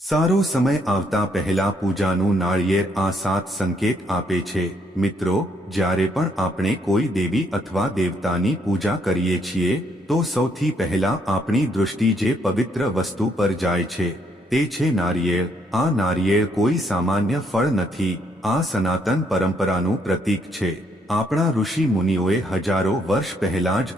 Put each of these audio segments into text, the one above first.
સારો સમય આવતા પહેલા પૂજાનું નાળિયેર આ સાત સંકેત આપે છે. મિત્રો, જ્યારે પણ આપણે કોઈ દેવી અથવા દેવતાની પૂજા કરીએ છીએ, તો સૌથી પહેલા આપણી દૃષ્ટિ જે પવિત્ર વસ્તુ પર જાય છે, તે છે નારિયેળ આ નારિયેળ કોઈ સામાન્ય ફળ નથી. આ સનાતન પરંપરાનું પ્રતીક છે. આપણા ઋષિ મુનિઓએ હજારો વર્ષ પહેલા જ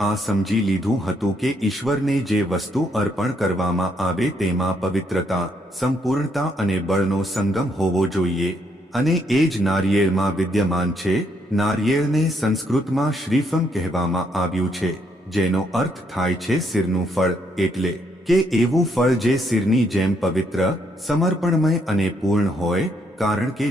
આ સમજી લીધું હતું કે ઈશ્વરને જે વસ્તુ અર્પણ કરવામાં આવે તેમાં પવિત્રતા, સંપૂર્ણતા અને બળનો સંગમ હોવો જોઈએ. અને એ જ નારિયેળમાં વિદ્યમાન છે. નારિયેળને સંસ્કૃતમાં શ્રીફમ કહેવામાં આવ્યું છે, જેનો અર્થ થાય છે સિરનું ફળ, એટલે કે એવું ફળ જે સિરની જેમ પવિત્ર, સમર્પણમય અને પૂર્ણ હોય કારણ કે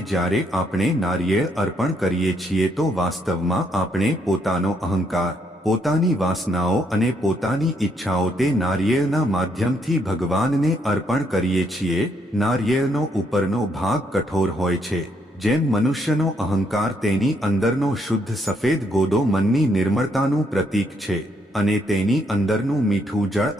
જ્યારે આપણે નારિયેળ અર્પણ કરીએ છીએ તો વાસ્તવમાં આપણે પોતાનો અહંકાર, પોતાની વાસનાઓ અને પોતાની ઈચ્છાઓ તે નારિયેળના માધ્યમથી ભગવાનને અર્પણ કરીએ છીએ, નારિયેળનો ઉપરનો ભાગ કઠોર હોય છે. જેમ મનુષ્યનો અહંકાર તેની અંદરનો શુદ્ધ સફેદ ગોદો મનની નિર્મળતાનું પ્રતીક છે અને તેની અંદરનું મીઠું જળ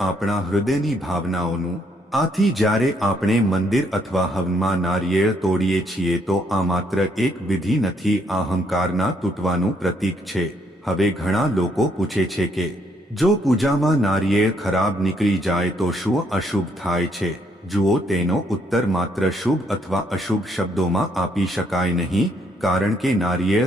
આપણા હૃદયની ભાવનાઓનું આથી જ્યારે આપણે મંદિર અથવા હવનમાં નારિયેળ તોડીએ છીએ તો આ માત્ર એક વિધિ નથી, અહંકારના તૂટવાનું પ્રતીક છે. હવે ઘણા લોકો પૂછે છે કે, જો પૂજામાં નારિયેળ ખરાબ નીકળી જાય તો શું અશુભ થાય છે? જુઓ, તેનો ઉત્તર માત્ર શુભ અથવા અશુભ શબ્દોમાં આપી શકાય નહીં, કારણ કે નારિયેળ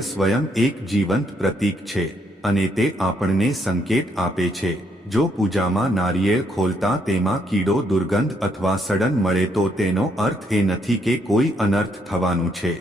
સ્વયં એક જીવંત પ્રતીક છે અને તે આપણને સંકેત આપે છે. જો પૂજામાં નારિયેળ ખોલતા તેમાં કીડો, દુર્ગંધ અથવા સડન મળે તો તેનો અર્થ એ નથી કે કોઈ અનર્થ થવાનું છે.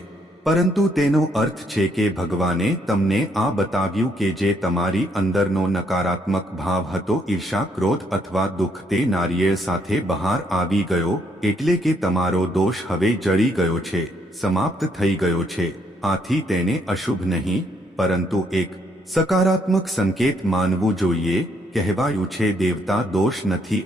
પરંતુ તેનો અર્થ છે કે ભગવાને તમને આ બતાવ્યું કે જે તમારી અંદરનો નકારાત્મક ભાવ હતો, ઈર્ષા, ક્રોધ અથવા દુઃખ તે નારિયેળ સાથે બહાર આવી ગયો, એટલે કે તમારો દોષ હવે જળી ગયો છે, સમાપ્ત થઈ ગયો છે. આથી તેને અશુભ નહીં, પરંતુ એક સકારાત્મક સંકેત માનવું જોઈએ કહેવાયું છે, દેવતા દોષ નથી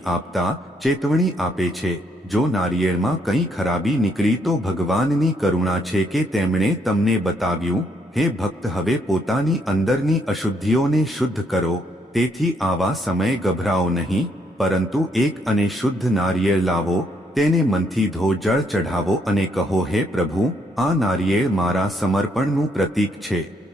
આપતા, ચેતવણી આપે છે. જો નારિયેળમાં કંઈ ખરાબી નીકળી તો ભગવાનની કરુણા છે કે તેમણે તમને બતાવ્યું, હે ભક્ત, હવે પોતાની અંદરની અશુદ્ધિઓને શુદ્ધ કરો. તેથી આવા સમયે ગભરાઓ નહીં, પરંતુ એક અને શુદ્ધ નારિયેળ લાવો, તેને મનથી ધો, જળ ચઢાવો અને કહો, હે પ્રભુ, આ નારિયેળ મારા સમર્પણનું પ્રતીક છે.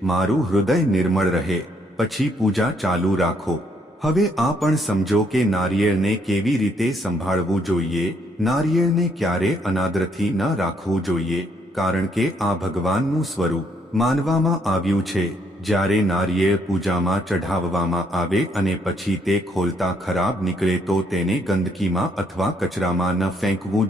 મારું હૃદય નિર્મળ રહે. પછી પૂજા ચાલુ રાખો. હવે આ પણ સમજો કે નારિયેળને કેવી રીતે સંભાળવું જોઈએ. નારિયેળને ક્યારે અનાદરથી ન રાખવું જોઈએ, કારણ કે આ ભગવાનનું સ્વરૂપ માનવામાં આવ્યું છે. જ્યારે નારિયેળ પૂજામાં ચઢાવવામાં આવે અને પછી તે ખોલતા ખરાબ નીકળે તો તેને ગંદકીમાં અથવા કચરામાં ન ફેંકવું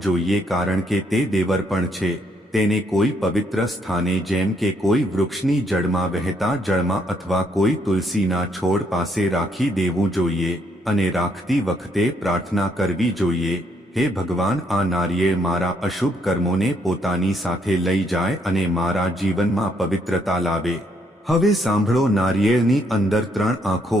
જોઈએ, કારણ કે તે દેવર પણ છે. તેને કોઈ પવિત્ર સ્થાને જેમ કે કોઈ વૃક્ષની જળમાં વહેતા જળમાં અથવા કોઈ તુલસીના છોડ પાસે રાખી દેવું જોઈએ અને રાખતી વખતે પ્રાર્થના કરવી જોઈએ, હે ભગવાન, આ નારિયેળ મારા અશુભ કર્મોને પોતાની સાથે લઈ જાય અને મારા જીવનમાં પવિત્રતા લાવે. હવે સાંભળો, નારિયેળની અંદર ત્રણ આંખો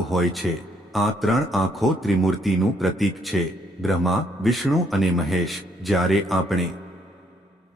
હોય છે. આ ત્રણ આંખો ત્રિમૂર્તિનું પ્રતીક છે, બ્રહ્મા, વિષ્ણુ અને મહેશ. જ્યારે આપણે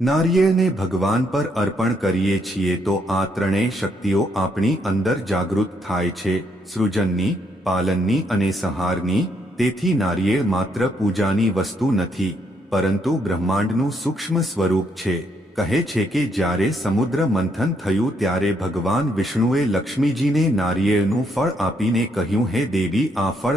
નારિયેળને ભગવાન પર અર્પણ કરીએ છીએ તો આ ત્રણેય શક્તિઓ આપણી અંદર જાગૃત થાય છે. સૃજનની, પાલનની અને સંહારની, તેથી નારિયેળ માત્ર પૂજાની વસ્તુ નથી, પરંતુ બ્રહ્માંડનું સૂક્ષ્મ સ્વરૂપ છે. કહે છે કે જ્યારે સમુદ્ર મંથન થયું ત્યારે ભગવાન વિષ્ણુએ લક્ષ્મીજીને નારિયેળનું ફળ આપીને કહ્યું, હે દેવી, આ ફળ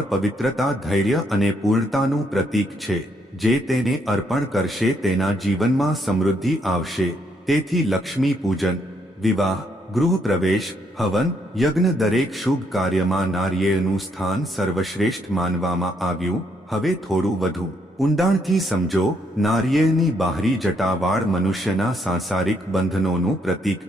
પવિત્રતા, ધૈર્ય અને પૂર્ણતાનું પ્રતીક છે. જે તેને અર્પણ કરશે તેના જીવનમાં સમૃદ્ધિ આવશે. તેથી લક્ષ્મી પૂજન, વિવાહ, ગૃહ પ્રવેશ, હવન, યજ્ઞ દરેક શુભ કાર્યમાં નારિયેળનું સ્થાન સર્વશ્રેષ્ઠ માનવામાં આવ્યું. હવે થોડું વધુ. ઊંડાણથી સમજો, નારિયેળની બાહરી જટાવાળ મનુષ્યના સાંસારિક બંધનોનું પ્રતીક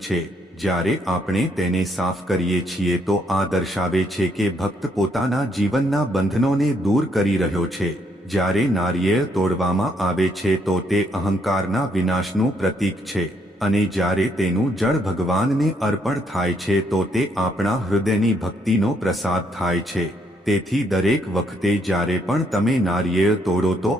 છે. જ્યારે આપણે તેને સાફ કરીએ છીએ તો આ દર્શાવે છે કે ભક્ત પોતાના જીવનના બંધનોને દૂર કરી રહ્યો છે. જ્યારે નારિયેળ તોડવામાં આવે છે તો તે અહંકારના વિનાશનું પ્રતીક છે. અને જ્યારે તેનું જળ ભગવાનને અર્પણ થાય છે તો તે આપણા હૃદયની ભક્તિનો પ્રસાદ થાય છે. તેથી દરેક વખતે જ્યારે પણ તમે નારિયેળ તોડો તો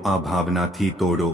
આ ભાવનાથી તોડો.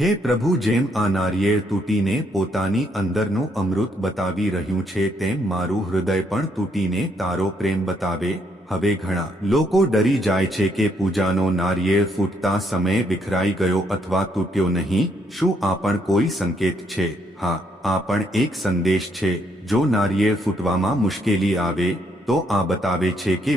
હે પ્રભુ જેમ આ નારિયેળ તૂટીને પોતાની અંદરનું અમૃત બતાવી રહ્યું છે તેમ મારું હૃદય પણ તૂટીને તારો પ્રેમ બતાવે. હવે ઘણા લોકો ડરી જાય છે કે પૂજાનો નારિયેળ ફૂટતા સમયે વિખરાઈ ગયો અથવા તૂટ્યો નહીં. શું આ પણ કોઈ સંકેત છે? હા, આ પણ એક સંદેશ છે. જો નારિયેળ ફૂટવામાં મુશ્કેલી આવે, તો આ બતાવે છે કે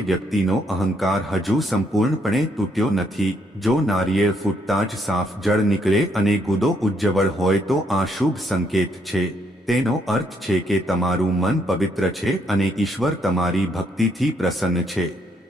વ્યક્તિનો અહંકાર હજુ સંપૂર્ણપણે તૂટ્યો નથી. જો નારિયેળ ફૂટતા જ સાફ જળ નીકળે અને ગુદો ઉજ્જવળ હોય તો આ શુભ સંકેત છે. તેનો અર્થ છે કે તમારું મન પવિત્ર છે અને ઈશ્વર તમારી ભક્તિથી પ્રસન્ન છે.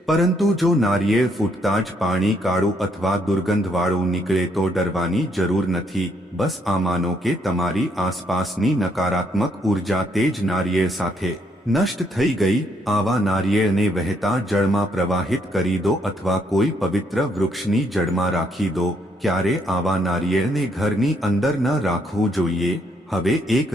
પરંતુ જો નારિયેળ ફૂટતા જ પાણી કાળું અથવા દુર્ગંધવાળું નીકળે તો ડરવાની જરૂર નથી. બસ આ માનો કે તમારી આસપાસની નકારાત્મક ઊર્જા તે જ નારિયેળ સાથે નષ્ટ થઈ ગઈ. આવા નારિયેળને વહેતા જળમાં પ્રવાહિત કરી દો અથવા કોઈ પવિત્ર વૃક્ષની જળમાં રાખી દો. ક્યારે આવા નારિયેળને ઘરની અંદર ન રાખવું જોઈએ? હવે એક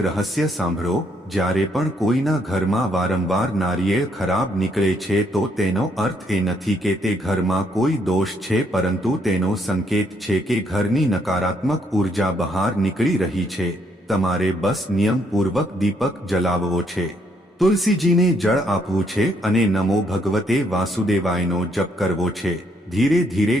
રહસ્ય સાંભળો, જ્યારે પણ કોઈના ઘરમાં વારંવાર નારિયેળ ખરાબ નીકળે છે તો તેનો અર્થ એ નથી કે તે ઘરમાં કોઈ દોષ છે પરંતુ તેનો સંકેત છે કે ઘરની નકારાત્મક ઊર્જા બહાર નીકળી રહી છે. તમારે બસ નિયમપૂર્વક દીપક જલાવવો છે. તુલસીજીને જળ આપવું છે અને નમો ભગવતે વાસુદેવાયનો જપ કરવો છે. ધીરે ધીરે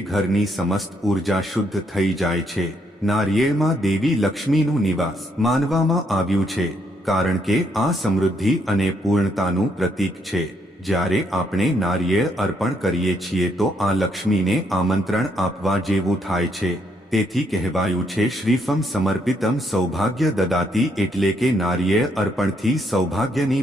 ઘરની સમસ્ત ઊર્જા શુદ્ધ થઈ જાય છે. નારિયેળમાં દેવી લક્ષ્મીનું નિવાસ માનવામાં આવ્યું છે, કારણ કે આ સમૃદ્ધિ અને પૂર્ણતાનું પ્રતીક છે. જ્યારે આપણે નારિયેળ અર્પણ કરીએ છીએ તો આ લક્ષ્મીને આમંત્રણ આપવા જેવું થાય છે. તેથી કહેવાયું છે, શ્રીફમ સમર્પિતમ સૌભાગ્ય દદાતી એટલે કે નારિયેળ અર્પણથી સૌભાગ્યની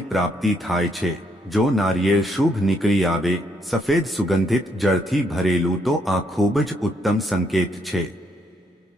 પ્રાપ્તિ થાય છે. જો નારિયેળ શુભ નીકળી આવે, સફેદ સુગંધિત જળથી ભરેલું તો આ ખૂબ જ ઉત્તમ સંકેત છે.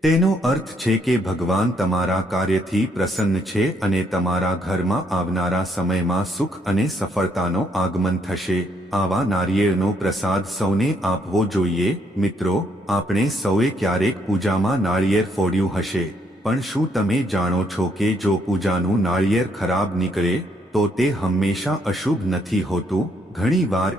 તેનો અર્થ છે કે ભગવાન તમારા કાર્યથી પ્રસન્ન છે અને તમારા ઘરમાં આવનારા સમયમાં સુખ અને સફળતાનો આગમન થશે. આવા નારિયેળનો પ્રસાદ સૌને આપવો જોઈએ. મિત્રો, આપણે સૌએ ક્યારેક પૂજામાં નાળિયેર ફોડ્યું હશે. પણ શું તમે જાણો છો કે જો પૂજાનું નાળિયેર ખરાબ નીકળે, તો તે હંમેશા અશુભ નથી હોતું? ઘણીવાર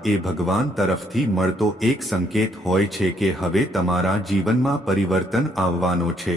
એ ભગવાન તરફથી મળતો એક સંકેત હોય છે કે હવે તમારા જીવનમાં પરિવર્તન આવવાનો છે.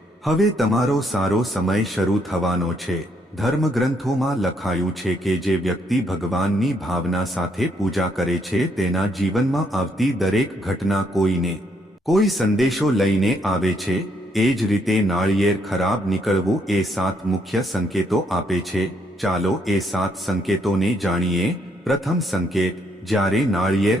હવે તમારો સારો સમય શરૂ થવાનો છે. ધર્મગ્રંથોમાં લખાયું છે કે જે વ્યક્તિ ભગવાનની ભાવના સાથે પૂજા કરે છે તેના જીવનમાં આવતી દરેક ઘટના કોઈને, કોઈ સંદેશો લઈને આવે છે, એ જ રીતે નાળિયેર ખરાબ નીકળવું એ સાત મુખ્ય સંકેતો આપે છે. ચાલો એ સાત સંકેતોને જાણીએ. પ્રથમ સંકેત, જ્યારે નાળિયેર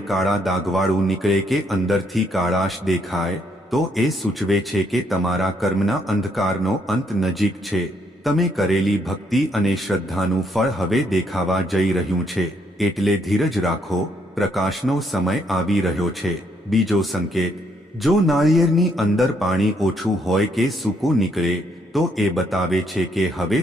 કાળા દાગવાળું નીકળે કે અંદરથી કાળાશ દેખાય, તો એ સૂચવે છે કે તમારા કર્મના અંધકારનો અંત નજીક છે. તમે કરેલી ભક્તિ અને શ્રદ્ધાનું ફળ હવે દેખાવા જઈ રહ્યું છે. એટલે ધીરજ રાખો, પ્રકાશનો સમય આવી રહ્યો છે. બીજો સંકેત, જો નાળિયેરની અંદર પાણી ઓછું હોય કે સૂકું નીકળે તો એ બતાવે છે કે હવે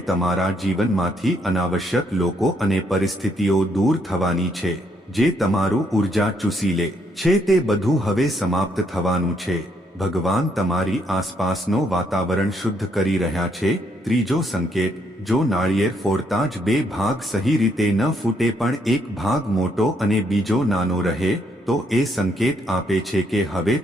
તમારા જીવનમાંથી અનાવશ્યક લોકો અને પરિસ્થિતિઓ દૂર થવાની છે, જે તમારું ઊર્જા ચૂસી લે છે, તે બધું હવે સમાપ્ત થવાનું છે. ભગવાન તમારી આસપાસનો વાતાવરણ શુદ્ધ કરી રહ્યા છે. ત્રીજો સંકેત, જો નાળિયેર ફોડતા જ બે ભાગ સહી રીતે ન ફૂટે પણ એક ભાગ મોટો અને બીજો નાનો રહે, તો એ સંકેત આપે છે કે હવે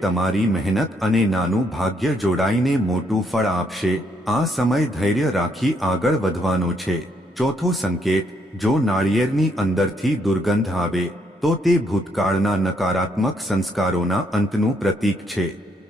તમારી મહેનત અને નાનું ભાગ્ય જોડાઈને મોટું ફળ આપશે. આ સમય ધૈર્ય રાખી આગળ વધવાનો છે. ચોથો સંકેત, જો નાળિયેરની અંદરથી દુર્ગંધ આવે, તો તે ભૂતકાળના નકારાત્મક સંસ્કારોના અંતનું પ્રતીક છે.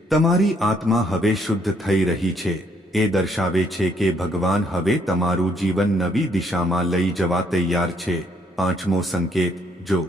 તમારી આત્મા હવે શુદ્ધ થઈ રહી છે. એ દર્શાવે છે કે ભગવાન હવે તમારું જીવન નવી દિશામાં લઈ જવા તૈયાર છે. પાંચમો સંકેત, જો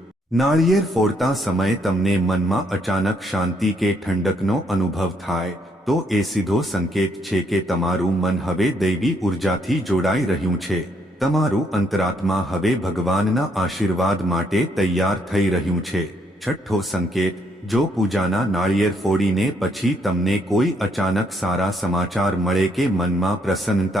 નાળિયેર ફોડતા સમયે તમને મનમાં અચાનક શાંતિ કે ઠંડકનો અનુભવ થાય તો એ સીધો સંકેત છે કે તમારું મન હવે દૈવી ઉર્જાથી જોડાઈ રહ્યું છે. તમારું અંતરાત્મા હવે ભગવાનના આશીર્વાદ માટે તૈયાર થઈ રહ્યું છે. છઠ્ઠો સંકેત, જો પૂજાના નાળિયેર ફોડીને પછી તમને કોઈ અચાનક સારા સમાચાર મળે કે મનમાં પ્રસન્નતા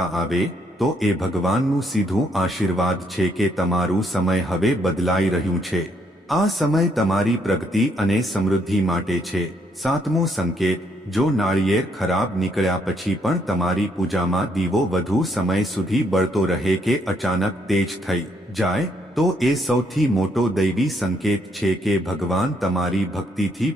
આવે, તો એ ભગવાનનું સીધું આશીર્વાદ છે કે તમારું સમય હવે બદલાઈ રહ્યું છે. આ સમય તમારી પ્રગતિ અને સમૃદ્ધિ માટે છે. સાતમો સંકેત જો નાળિયેર ખરાબ નીકળ્યા પછી પણ તમારી પૂજામાં દીવો વધુ સમય સુધી બળતો રહે કે અચાનક તેજ થઈ જાય, તો એ સૌથી મોટો દૈવી સંકેત છે કે ભગવાન તમારી ભક્તિથી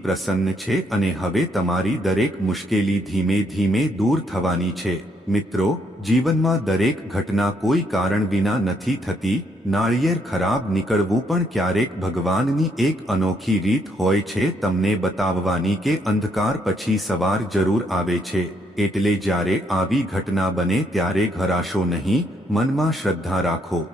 પ્રસન્ન છે અને હવે તમારી દરેક મુશ્કેલી ધીમે ધીમે દૂર થવાની છે. મિત્રો જીવનમાં દરેક ઘટના કોઈ કારણ વિના નથી થતી, નાળિયેર ખરાબ નીકળવું પણ ક્યારેક ભગવાનની એક અનોખી રીત હોય છે તમને બતાવવાની કે અંધકાર પછી સવાર જરૂર આવે છે, એટલે જ્યારે આવી ઘટના બને ત્યારે ઘરાશો નહીં, મનમાં શ્રદ્ધા રાખો.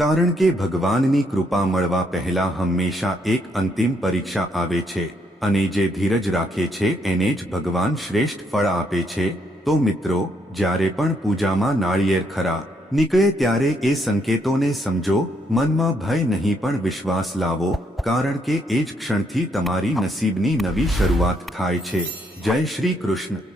કારણ કે ભગવાનની કૃપા મળવા પહેલા હંમેશા એક અંતિમ પરીક્ષા આવે છે, અને જે ધીરજ રાખે છે એને જ ભગવાન શ્રેષ્ઠ ફળ આપે છે. તો મિત્રો જ્યારે પણ પૂજામાં નાળિયેર ખરા, નીકળે ત્યારે એ સંકેતોને સમજો, મનમાં ભય નહીં પણ વિશ્વાસ લાવો, કારણ કે એ જ ક્ષણથી તમારી નસીબની નવી શરૂઆત થાય છે. જય શ્રી કૃષ્ણ.